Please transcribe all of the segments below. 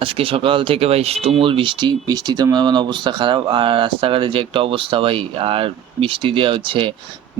আজকে সকাল থেকে ভাই তুমুল বৃষ্টি। বৃষ্টিতে মনে অবস্থা খারাপ। আর রাস্তাঘাটে যে একটা অবস্থা ভাই, আর বৃষ্টি দিয়ে হচ্ছে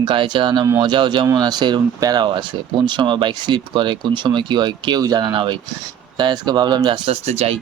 গাড়ি চালানোর মজাও যেমন আছে এরকম প্যারাও আছে। কোন সময় বাইক স্লিপ করে, কোন সময় কি হয় কেউ জানে না ভাই। তাই আজকে ভাবলাম যে আস্তে আস্তে যাই।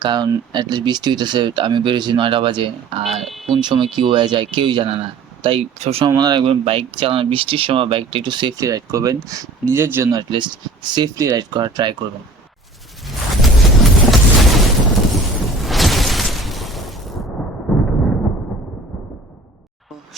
কারণ অ্যাটলিস্ট বৃষ্টি হইতেছে, আমি বেরোছি নয়টা বাজে। আর কোন সময় কি হয়ে যায় কেউই জানে না। তাই সবসময় মনে রাখবেন বাইক চালানো, বৃষ্টির সময় বাইকটা একটু সেফলি রাইড করবেন। নিজের জন্য অ্যাটলিস্ট সেফলি রাইড করার ট্রাই করবেন।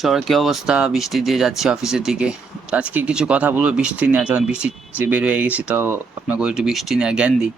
শহরের কি অবস্থা? বৃষ্টি দিয়ে যাচ্ছি অফিসের দিকে। তো আজকে কিছু কথা বলব, বৃষ্টি নিয়ে। যখন বৃষ্টি যে বের হয়ে গেছি, তো আপনাকে একটু বৃষ্টি নিয়ে জ্ঞান দিই।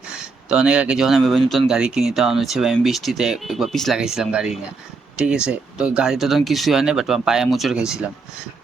তো অনেক আগে যখন আমি নতুন গাড়ি কিনি, তখন হচ্ছে আমি বৃষ্টিতে একবার পিস লাগাইছিলাম গাড়ি নিয়ে। ঠিক আছে? তো গাড়িতে তখন কিছুই হয় না বাট পায়ে মোচড় খেয়েছিলাম।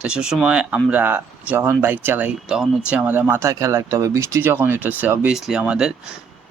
তো সবসময় আমরা যখন বাইক চালাই, তখন হচ্ছে আমাদের মাথা খেয়াল রাখতে হবে। বৃষ্টি যখন হইতেছে অবভিয়াসলি আমাদের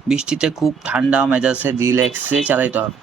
বৃষ্টিতে খুব ঠান্ডা মেজাজে রিল্যাক্সে চালাইতে হবে।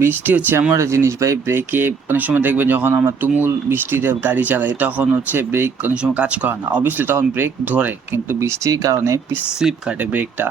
বৃষ্টি হচ্ছে এমন একটা জিনিস ভাই ব্রেকে অনেক সময় দেখবেন যখন আমরা তুমুল বৃষ্টিতে গাড়ি চালাই, তখন হচ্ছে ব্রেক অনেক সময় কাজ করে না। অবভিয়াসলি তখন ব্রেক ধরে, কিন্তু বৃষ্টির কারণে স্লিপ কাটে ব্রেকটা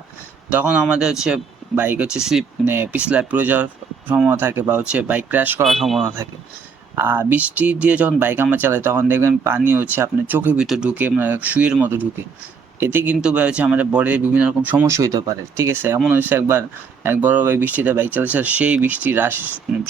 তখন আমাদের হচ্ছে বাইক হচ্ছে স্লিপ মানে পিছলায় পড়ে যাওয়ার সম্ভাবনা থাকে বা হচ্ছে বাইক ক্র্যাশ করার সম্ভাবনা থাকে। আর বৃষ্টি দিয়ে যখন বাইক আমরা চালাই, তখন দেখবেন পানি হচ্ছে আপনার চোখের ভিতর ঢুকে মানে শুয়ের মতো ঢুকে। এতে কিন্তু হচ্ছে আমাদের বডির বিভিন্ন রকম সমস্যা হইতে পারে। ঠিক আছে? এমন হয়েছে একবার, এক বড় ভাই বৃষ্টিতে বাইক চালাইছে, সেই বৃষ্টি রাশ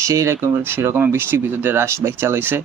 সেই রকম সেরকম বৃষ্টির ভিতরে রাশ বাইক চালাইছে।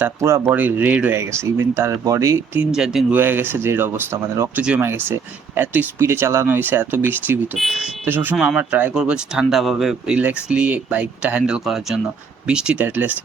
তার পুরো বডি রেড হয়ে গেছে। ইভেন তার বডি তিন, চার দিন রয়ে গেছে রেড অবস্থা মানে রক্ত জমে গেছে, এত স্পিডে চালানো হয়েছে, এত বৃষ্টির ভিতর। তো সবসময় আমরা ট্রাই করব যে ঠান্ডাভাবে রিল্যাক্সলি বাইকটা হ্যান্ডেল করার জন্য, বৃষ্টিতে অ্যাটলিস্ট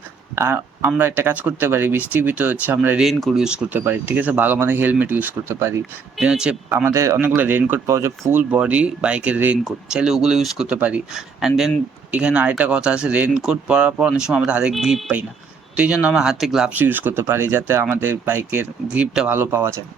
আর আমরা একটা কাজ করতে পারি, বৃষ্টির ভিতর হচ্ছে আমরা রেনকোট ইউজ করতে পারি, ঠিক আছে? ভালো মানে হেলমেট ইউজ করতে পারি। দেন হচ্ছে আমাদের অনেকগুলো রেনকোট পাওয়া যায় ফুল বডি বাইকের রেনকোট চাইলে ওগুলো ইউজ করতে পারি। অ্যান্ড দেন এখানে আরেকটা কথা আছে রেনকোট পরার পর অনেক সময় আমাদের হাতে গ্রিপ পাই না। তো এই জন্য আমরা হাতে গ্লাভস ইউজ করতে পারি যাতে আমাদের বাইকের গ্রিপটা ভালো পাওয়া যায়।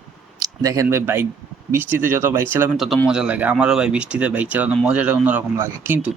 দেখেন ভাই বাইক বৃষ্টিতে যত বাইক চালাবেন তত মজা লাগে। আমারও ভাই বৃষ্টিতে বাইক চালানোর মজাটা অন্যরকম লাগে। কিন্তু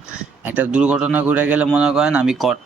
একটা দুর্ঘটনা ঘটে গেলে মনে করেন আমি কট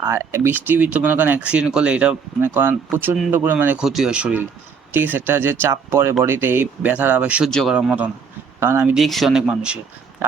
আর বৃষ্টি ভিতর মনে করেন অ্যাক্সিডেন্ট করলে এটা মনে করেন প্রচণ্ড পরিমাণে ক্ষতি হয় শরীরে। ঠিক আছে, একটা যে চাপ পড়ে বডিতে এই ব্যথাটা আবার সহ্য করার মতো না। কারণ আমি দেখছি অনেক মানুষের।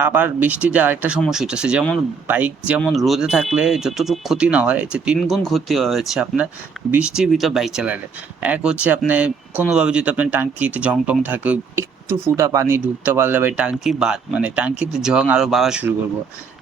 আবার বৃষ্টিতে আরেকটা সমস্যা হচ্ছে যেমন বাইক যেমন রোদে থাকলে যতটুকু ক্ষতি না হয়, যে তিন গুণ ক্ষতি হয়েছে আপনার বৃষ্টির ভিতর বাইক চালালে। এক হচ্ছে আপনি কোনোভাবে যদি আপনার টাঙ্কিতে জং টং থাকে একটু ফুটা পানি ঢুকতে পারলে ভাই টাঙ্কি বাদ মানে টাঙ্কিতে জং আরও বাড়া শুরু করব।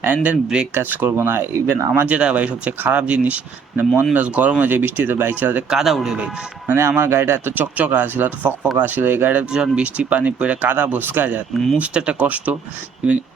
অ্যান্ড দেন ব্রেক কাজ করব না। ইভেন আমার যেটা ভাই সবচেয়ে খারাপ জিনিস মানে মন মেজ গরম হয়ে যায়, বৃষ্টিতে বাইক চালাতে, কাদা উঠে ভাই মানে আমার গাড়িটা এত চকচকা আসছিল এত ফকফকা আসছিল এই গাড়িটা যখন বৃষ্টি পানি পড়ে, কাদা বসকা যায়। মুছতে একটা কষ্ট।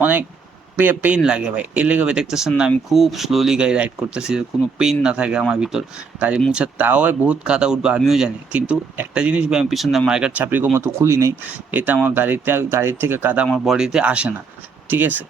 অনেক পেইন লাগে ভাই। এর লেগে ভাই দেখতেছেন না, আমি খুব স্লোলি গাড়ি রাইড করতেছি কোনো পেইন না থাকে আমার ভিতর। গাড়ি মুছার তাও বহুত কাদা উঠবে, আমিও জানি। কিন্তু একটা জিনিস ভাই আমি পিছনে মার্কেট ছাপড়ি মতো খুলি নেই, এতে আমার গাড়িতে, গাড়ির থেকে কাদা আমার বডিতে আসে না। ঠিক আছে?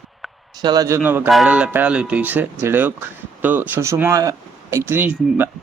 শালার জন্য গাড়িটা প্যারালাইট হয়েছে যেটাই হোক। তো সবসময় এক জিনিস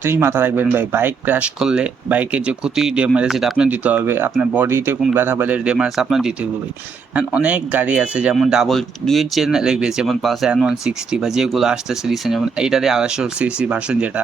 জিনিস মাথা রাখবেন ভাই। বাইক ক্র্যাশ করলে বাইকের যে ক্ষতি ড্যামেজ সেটা আপনার দিতে হবে। আপনার বডিতে কোনো ব্যথা পেলে ড্যামেজ আপনার দিতে হবে। হ্যাঁ অনেক গাড়ি আছে যেমন ডাবল দুইয়ের চেন লেগবে যেমন পালস এন ওয়ান সিক্সটি বা যেগুলো আসতেছে রিসেন্ট যেমন এইটারে আড়াইশো সিসি ভার্সন যেটা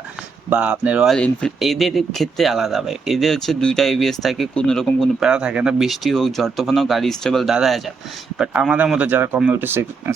বা আপনার রয়্যাল এনফিল্ড এদের ক্ষেত্রে আলাদা ভাই। এদের হচ্ছে দুইটা এবিএস থাকে, কোনো রকম কোনো প্যারা থাকে না। বৃষ্টি হোক, ঝড় তুফান হোক গাড়ি স্টেবল দাঁড়ায় যায়। বাট আমাদের মতো যারা কমিউটার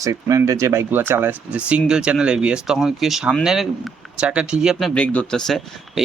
সেগমেন্টের যে বাইকগুলো চালায়, যে সিঙ্গেল চ্যানেল এবিএস তখন কি সামনের চাকা ঠিকই আপনার ব্রেক ধরতেছে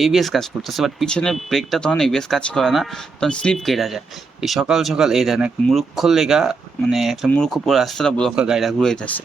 এবিএস কাজ করতেছে বাট পিছনের ব্রেকটা তখন এবিএস কাজ করে না, তখন স্লিপ কেটে যায়। এই সকাল সকাল এই দেন এক মূর্খ লেগা মানে একটা মূর্খ পুরো রাস্তাটা ব্লক গাড়িটা ঘুরাইতেছে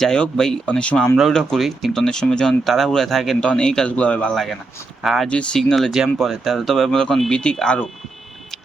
যাই হোক ভাই, অনেক সময় আমরাও এটা করি, কিন্তু অনেক সময় যখন তারা ঘুরে থাকেন, তখন এই কাজগুলো আমার ভালো লাগে না। আর যদি সিগনালে জ্যাম পড়ে, তাহলে তো তখন বিতিক আরও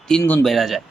তিন গুণ বেড়া যায়।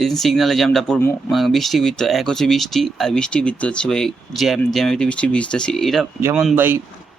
এই সিগনালে জ্যামটা পড়ব মানে বৃষ্টি ভিতর এক হচ্ছে বৃষ্টি, আর বৃষ্টি ভিতর হচ্ছে ভাই জ্যাম জ্যামের বৃষ্টি ভিজতেছি। এটা যেমন ভাই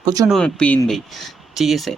প্রচণ্ড পেন ভাই ঠিক আছে?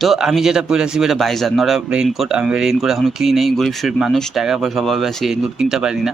তো আমি যেটা পড়েছি এটা বাইজার নটা রেইনকোট আমি রেইনকোট এখনও কিনি নেই, গরিব শরীর মানুষ, টাকা পয়সা অভাবে আছি রেইনকোট কিনতে পারি না।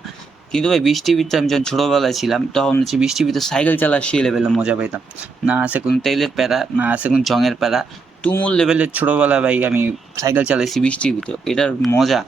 কিন্তু ভাই, বৃষ্টির ভিতরে আমি যখন ছোটোবেলায় ছিলাম, তখন হচ্ছে বৃষ্টি ভিতরে সাইকেল চালা সেই লেভেলে মজা পেতাম না আছে কোনো তেলের প্যারা, না আছে কোনো জঙের প্যারা, তুমুল লেভেলের ছোটোবেলায় ভাই আমি সাইকেল চালাইছি বৃষ্টির ভিতর। এটার মজা,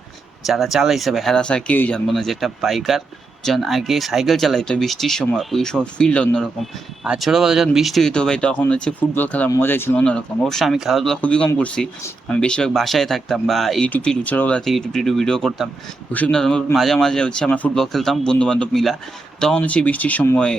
যারা চালাইছে ভাই ছাড়া কেউই জানব না যে একটা বাইকার যখন আগে সাইকেল চালাইতো বৃষ্টির সময়, ওই সময় ফিল্ড অন্যরকম। আর ছোটোবেলায় যখন বৃষ্টি হইতো ভাই, তখন হচ্ছে ফুটবল খেলার মজাই ছিল অন্যরকম। অবশ্য আমি খেলাধুলা খুবই কম করছি। আমি বেশিরভাগ বাসায় থাকতাম বা ইউটিউব টিউব ছোটোবেলা থেকে ইউটিউব টিউব ভিডিও করতাম। ওইসব মাঝে মাঝে হচ্ছে আমরা ফুটবল খেলতাম বন্ধু বান্ধব মিলা। তখন হচ্ছে বৃষ্টির সময়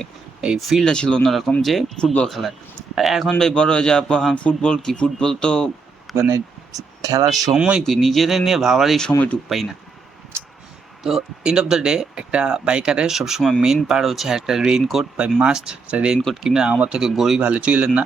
এই ফিল্ডটা ছিল অন্যরকম যে ফুটবল খেলার। আর এখন ভাই বড় হয়ে যাওয়ার ফুটবল কি? ফুটবল তো মানে খেলার সময় কি নিজেদের নিয়ে ভাবারই সময়টুকু পাই না। তো এন্ড অফ দ্য ডে একটা বাইকারের সবসময় মেন পার হচ্ছে একটা রেইনকোট বা মাস্ট রেইনকোট কিনবেন, আমার থেকে গরিব ভালো চললেন না।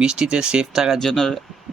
বৃষ্টিতে সেফ থাকার জন্য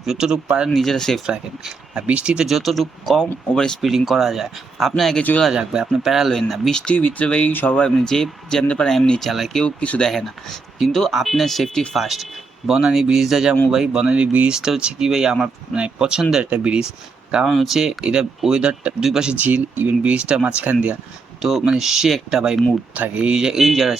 যতটুকু পারেন নিজেরা সেফ রাখেন। আর বৃষ্টিতে যতটুকু কম ওভার স্পিডিং করা যায়। আপনার আগে চলে যাকবে আপনি প্যারালেন না। বৃষ্টির ভিতরে ভাই সবাই মানে যে জানতে পারে এমনি চালায়, কেউ কিছু দেখে না। কিন্তু আপনার সেফটি ফার্স্ট বনানী ব্রিজটা যেমন ভাই, বনানী ব্রিজটা হচ্ছে কি ভাই, আমার মানে পছন্দের একটা ব্রিজ কারণ হচ্ছে এটা ওয়েদারটা দুই পাশে ঝিল ইভেন ব্রিজটা মাঝখান দিয়া। তো মানে সে একটা ভাই মুড থাকে, এই এই জায়গায়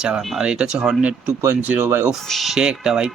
চালানো। আর এটা হচ্ছে হর্নেট টু পয়েন্ট জিরো বাই ওফ সে একটা বাইক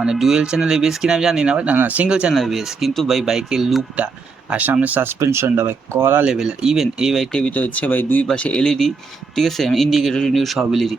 মানে ডুয়েল চ্যানেলে বেস কিনা আমি জানি না ভাই, না না সিঙ্গেল চ্যানেলের বেস কিন্তু ভাই বাইকের লুকটা আর সামনে সাসপেনশনটা ভাই, কড়া লেভেলের ইভেন এই বাইকটার ভিতরে হচ্ছে ভাই, দুই পাশে এলইডি ঠিক আছে? ইন্ডিকেটর ইন্ডিকেটর সব এলইডি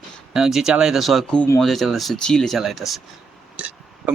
যে চালাইতেছে হয় খুব মজা চালাইতেছে, চিলে চালাইতেছে।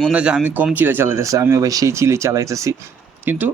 মনে হয় যে আমি কম চিলে চালাইতেছি, আমিও ভাই সেই চিলে চালাইতেছি। কিন্তু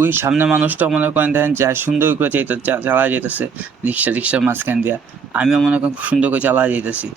ওই সামনে মানুষটা মনে করেন দেখেন যা সুন্দর করে চাইতে চালা যেতেছে রিক্সা, রিক্সার মাঝখান দিয়া। আমিও মনে করেন খুব সুন্দর করে চালা যেতেছি।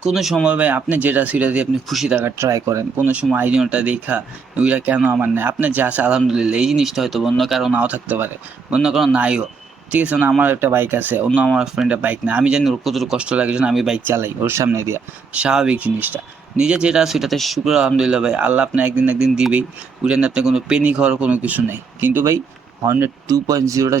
কোনো সময় ভাই আপনি যেটা সেটা দিয়ে আপনি খুশি থাকার ট্রাই করেন। কোনো সময় আইডিয়াটা দেখা, ওইটা কেন আমার নেই? আপনার যা আছে আলহামদুলিল্লাহ, এই জিনিসটা হয়তো অন্য কারও নাও থাকতে পারে, অন্য কারও নাইও। ঠিক আছে, না, আমার একটা বাইক আছে, অন্য আমার ফ্রেন্ডের বাইক না আমি জানি ওর কতটুকু কষ্ট লাগে জন্য আমি বাইক চালাই, ওর সামনে দিয়া। স্বাভাবিক জিনিসটা। নিজে যেটা, সেটাতে শুক্র, আলহামদুলিল্লাহ ভাই। আল্লাহ আপনি একদিন একদিন দিবেই। ওইটা নিয়ে আপনার কোনো পেনি খাওয়ার কোনো কিছু নেই। কিন্তু ভাই হর্নেট টু পয়েন্ট জিরোটা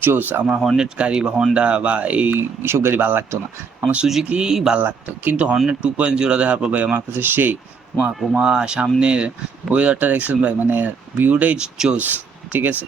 জোস। আমার হর্নেট গাড়ি বা হন্ডা বা এই সব গাড়ি ভালো লাগতো না। আমার সুজুকি ভালো লাগতো। কিন্তু হর্নেট টু পয়েন্ট জিরোটা দেখার পর ভাই, আমার কাছে সেই মা কুমা সামনের ওয়েদারটা দেখছেন ভাই মানে ভিউটাই জোস। ঠিক আছে?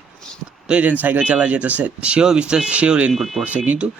তো এই সাইকেল চালা যেতেছে, সেও বিশ্বাস সেও রেনকোট পরছে। কিন্তু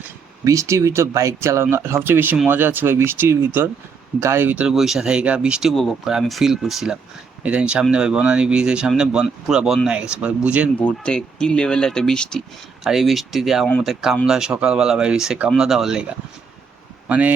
বৃষ্টির ভিতর বাইক চালানো, সবচেয়ে বেশি মজা হচ্ছে ভাই, বৃষ্টির ভিতর গাড়ির ভিতরে বৈশা থাকা বৃষ্টি উপভোগ করে, আমি ফিল করছিলাম। এটা সামনে ভাই বনানী ব্রিজের সামনে পুরো বন্যা হয়ে গেছে। ভাই, বুঝেন ভোর থেকে কী লেভেলের একটা বৃষ্টি। আর এই বৃষ্টিতে আমার মতে কামলা সকালবেলা বাইরেছে কামলা দেওয়ার লেগা। মানে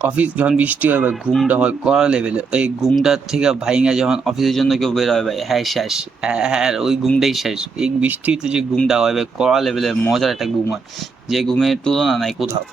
অফিস যখন বৃষ্টি হয় ভাই, ঘুমটা হয় কড়া লেভেলে এই ঘুমটার থেকে ভাইঙ্গা যখন অফিসের জন্য কেউ বের হয় ভাই হ্যাঁ শেষ। হ্যাঁ হ্যাঁ ওই ঘুমটাই শেষ। এই বৃষ্টিতে যে ঘুমটা হয় ভাই, কড়া লেভেলের মজার একটা ঘুম হয়। যে ঘুমের তুলনা নাই কোথাও।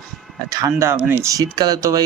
ঠান্ডা মানে শীতকালে তো ভাই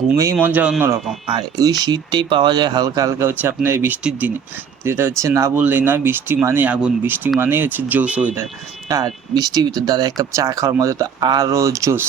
ঘুমেই মজা অন্যরকম। আর ওই শীতটাই পাওয়া যায় হালকা হালকা হচ্ছে আপনার বৃষ্টির দিনে। যেটা হচ্ছে না বললেই নয়, বৃষ্টি মানে আগুন, বৃষ্টি মানেই হচ্ছে জোস ওয়েদার আর বৃষ্টির ভিতর দাদা, এক কাপ চা খাওয়ার মজা তো আরও জোস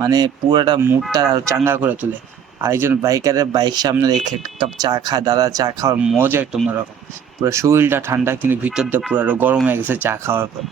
মানে পুরোটা মুডটা আরও চাঙ্গা করে তোলে। আর একজন বাইকারের বাইক সামনে রেখে এক কাপ চা খায়, দাদা চা খাওয়ার মজা একটা অন্যরকম। পুরো শরীরটা ঠান্ডা, কিন্তু ভিতর দিয়ে পুরো গরম হয়ে গেছে চা খাওয়ার পর।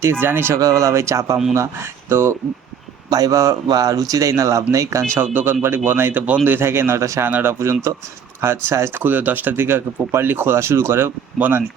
ঠিক জানি সকালবেলা ভাই চা পামু না। তো পাইবা বা রুচি দেয় না, লাভ নেই, কারণ সব দোকানপাটি বনাইতে বন্ধই থাকে নয়টা সাড়ে নয়টা পর্যন্ত। হাত সাইজ খুলে দশটার দিকে প্রপারলি খোলা শুরু করে বনানি।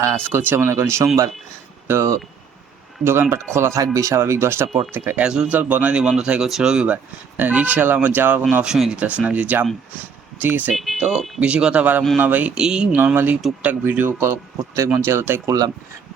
আর আজকে হচ্ছে মনে করেন সোমবার, তো দোকানপাট খোলা থাকবে স্বাভাবিক দশটা পর থেকে। অ্যাজ ইউজুয়াল বনানি বন্ধ থাকে হচ্ছে রবিবার। রিক্সাওয়ালা আমার যাওয়ার কোনো অপশনই দিতেছে না যে জাম ঠিক আছে, তো বেশি কথা বাড়াবো না ভাই। এই নর্মালি টুকটাক ভিডিও কল করতে মন চাইলো তাই করলাম।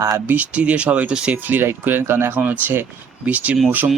আর বৃষ্টি দিয়ে সবাই একটু সেফলি রাইড করেন, কারণ এখন হচ্ছে বৃষ্টির মৌসুম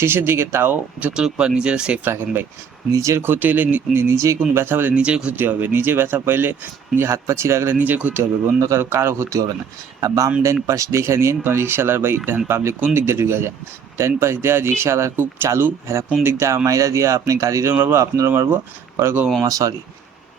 শেষের দিকে তাও যতটুকু পার নিজেরা সেফ রাখেন ভাই। নিজের ক্ষতি হলে নিজেই কোনো ব্যথা পেলে নিজের ক্ষতি হবে। নিজে ব্যথা পাইলে নিজে হাত পা ছিঁড়ে গেলে নিজের ক্ষতি হবে, অন্য কারও কারও ক্ষতি হবে না। আর বাম ডাইন পাশ দেখে নিন কারণ রিক্সাওয়ালার ভাই দেখেন পাবলিক কোন দিক দিয়ে ঢুকে যায়? ডাইন পাশ দেওয়া রিক্সাওয়ালার খুব চালু হ্যাঁ কোন দিক দিয়ে মাইরা দিয়ে আপনি গাড়িরও মারবো, আপনারও মারবো, পরে করব আমার সরি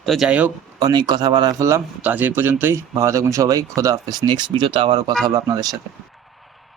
তো যাই হোক, অনেক কথা বলা ফেললাম। তো আজ এই পর্যন্তই। ভালো থাকুন সবাই, খোদা হাফেজ। নেক্সট ভিডিওতে আবারও কথা হবে আপনাদের সাথে।